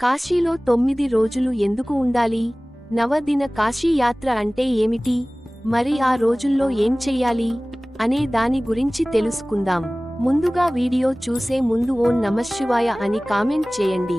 కాశీలో తొమ్మిది రోజులు ఎందుకు ఉండాలి? నవదిన కాశీ యాత్ర అంటే ఏమిటి? మరి ఆ రోజుల్లో ఏం చెయ్యాలి? అనే దాని గురించి తెలుసుకుందాం. ముందుగా వీడియో చూసే ముందు ఓం నమశివాయ అని కామెంట్ చేయండి.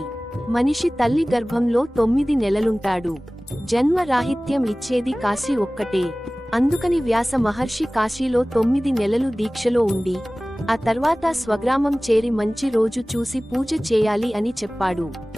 మనిషి తల్లి గర్భంలో తొమ్మిది నెలలుంటాడు. జన్మ రాహిత్యం ఇచ్చేది కాశీ ఒక్కటే. అందుకని వ్యాస మహర్షి కాశీలో తొమ్మిది నెలలు దీక్షలో ఉండి ఆ తర్వాత స్వగ్రామం చేరి మంచి రోజు చూసి పూజ చేయాలి అని చెప్పాడు.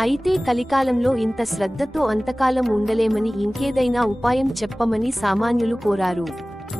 అయితే కలికాలంలో ఇంత శ్రద్ధతో అంతకాలం ఉండలేమని ఇంకేదైనా ఉపాయం చెప్పమని సామాన్యులు కోరారు.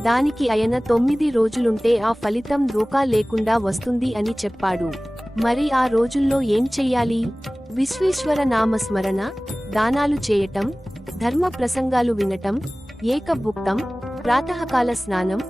దానికి ఆయన తొమ్మిది రోజులుంటే ఆ ఫలితం దోకా లేకుండా వస్తుంది అని చెప్పాడు. మరి ఆ రోజుల్లో ఏం చెయ్యాలి? విశ్వేశ్వర నామస్మరణ దానాలు చేయటం ధర్మ ప్రసంగాలు వినటం ఏకభుక్తం ప్రాతకాల స్నానం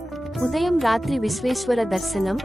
ఉదయం రాత్రి విశ్వేశ్వర దర్శనం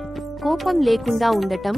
కోపం లేకుండా ఉండటం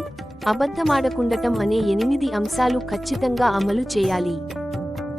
అబద్ధమాడకుండటం అనే ఎనిమిది అంశాలు ఖచ్చితంగా అమలు చేయాలి.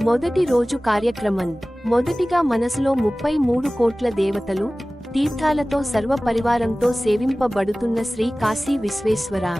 మొదటి రోజు కార్యక్రమం. మొదటిగా మనసులో ముప్పై మూడు కోట్ల దేవతలు తీర్థాలతో సర్వ పరివారంతో సేవింపబడుతున్న శ్రీ కాశీ విశ్వేశ్వర.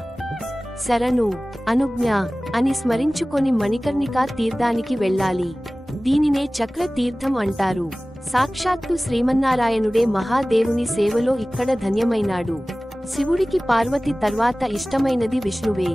శరణు అనుజ్ఞ అని స్మరించుకొని మణికర్ణికా తీర్థానికి వెళ్ళాలి. దీనినే చక్ర తీర్థం అంటారు. సాక్షాత్తు శ్రీమన్నారాయణుడే మహాదేవుని సేవలో ఇక్కడ ధన్యమైనాడు. శివుడికి పార్వతి తర్వాత ఇష్టమైనది విష్ణువే.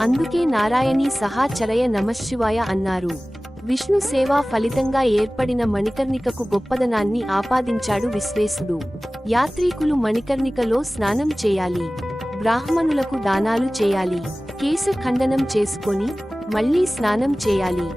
అందుకే నారాయణి సహా చరయ నమశివాయ అన్నారు. విష్ణు సేవా ఫలితంగా ఏర్పడిన మణికర్ణికకు గొప్పదనాన్ని ఆపాదించాడు విశ్వేశుడు. యాత్రీకులు మణికర్ణికలో స్నానం చేయాలి. బ్రాహ్మణులకు దానాలు చేయాలి. కేశ ఖండనం చేసుకొని మళ్ళీ స్నానం చేయాలి.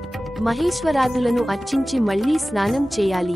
మహేశ్వరాదులను అర్చించి మళ్ళీ స్నానం చేయాలి.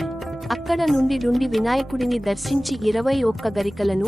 అక్కడ నుండి నుండి వినాయకుడిని దర్శించి ఇరవై ఒక్క గరికలను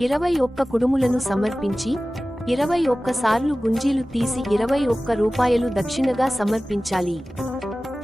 ఇరవై ఒక్క కుడుములను సమర్పించి ఇరవై ఒక్క సార్లు గుంజీలు తీసి ఇరవై ఒక్క రూపాయలు దక్షిణగా సమర్పించాలి.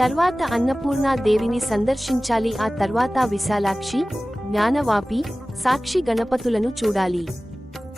తర్వాత అన్నపూర్ణా దేవిని సందర్శించాలి. ఆ తర్వాత విశాలాక్షి జ్ఞానవాపి సాక్షి గణపతులను చూడాలి.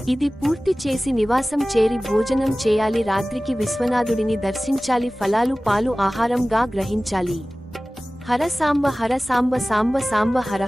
ఇది పూర్తి చేసి నివాసం చేరి భోజనం చేయాలి. రాత్రికి విశ్వనాథుడిని దర్శించాలి. ఫలాలు పాలు ఆహారంగా గ్రహించాలి. హర సాంబ హర సాంబ సాంబ సాంబ హర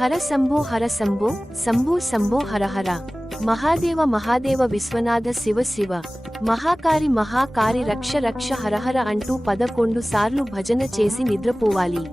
హర శంభో హర శంభో శంభో శంభో హర హర. మహాదేవ మహాదేవ విశ్వనాథ శివ శివ. మహాకారి మహాకారి రక్ష రక్ష హరహర అంటూ పదకొండు సార్లు భజన చేసి నిద్రపోవాలి.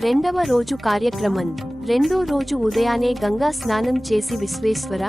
రెండవ రోజు కార్యక్రమం. రెండో రోజు ఉదయానే గంగా స్నానం చేసి విశ్వేశ్వర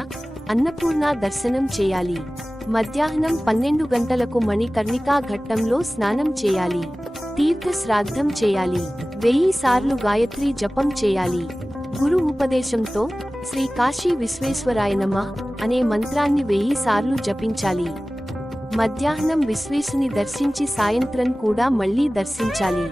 అన్నపూర్ణ దర్శనం చేయాలి. మధ్యాహ్నం పన్నెండు గంటలకు మణికర్ణికా ఘట్టంలో స్నానం చేయాలి. తీర్థ శ్రాద్ధం చేయాలి. వెయ్యి సార్లు గాయత్రి జపం చేయాలి. గురు ఉపదేశంతో శ్రీ కాశీ విశ్వేశ్వరాయనమ అనే మంత్రాన్ని వెయ్యి సార్లు జపించాలి. మధ్యాహ్నం విశ్వేశుని దర్శించి సాయంత్రం కూడా మళ్ళీ దర్శించాలి.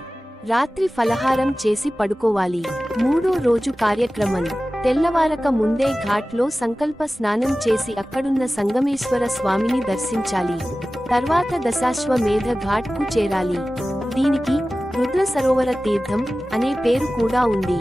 రాత్రి ఫలహారం చేసి పడుకోవాలి. మూడో రోజు కార్యక్రమం. తెల్లవారక ముందే ఘాట్లో సంకల్ప స్నానం చేసి అక్కడున్న సంగమేశ్వర స్వామిని దర్శించాలి. తర్వాత దశాశ్వమేధ ఘాట్కు చేరాలి. దీనికి రుద్ర సరోవర తీర్థం అనే పేరు కూడా ఉంది.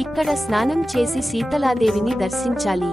ఇక్కడ స్నానం చేసి శీతలాదేవిని దర్శించాలి.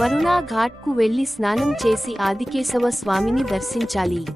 వరుణా ఘాట్కు వెళ్ళి స్నానం చేసి ఆదికేశవ స్వామిని దర్శించాలి.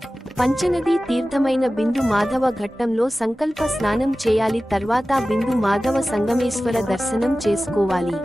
పంచనదీ తీర్థమైన బిందు మాధవ ఘట్టంలో సంకల్ప స్నానం చేయాలి తర్వాత బిందు మాధవ సంగమేశ్వర దర్శనం చేసుకోవాలి.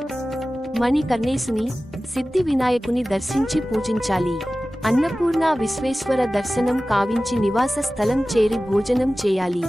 మణికర్ణేశుని సిద్ధి వినాయకుని దర్శించి పూజించాలి. అన్నపూర్ణ విశ్వేశ్వర దర్శనం కావించి నివాస స్థలం చేరి భోజనం చేయాలి.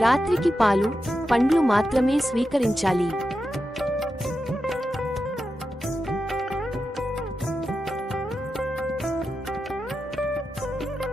రాత్రికి పాలు పండ్లు మాత్రమే స్వీకరించాలి.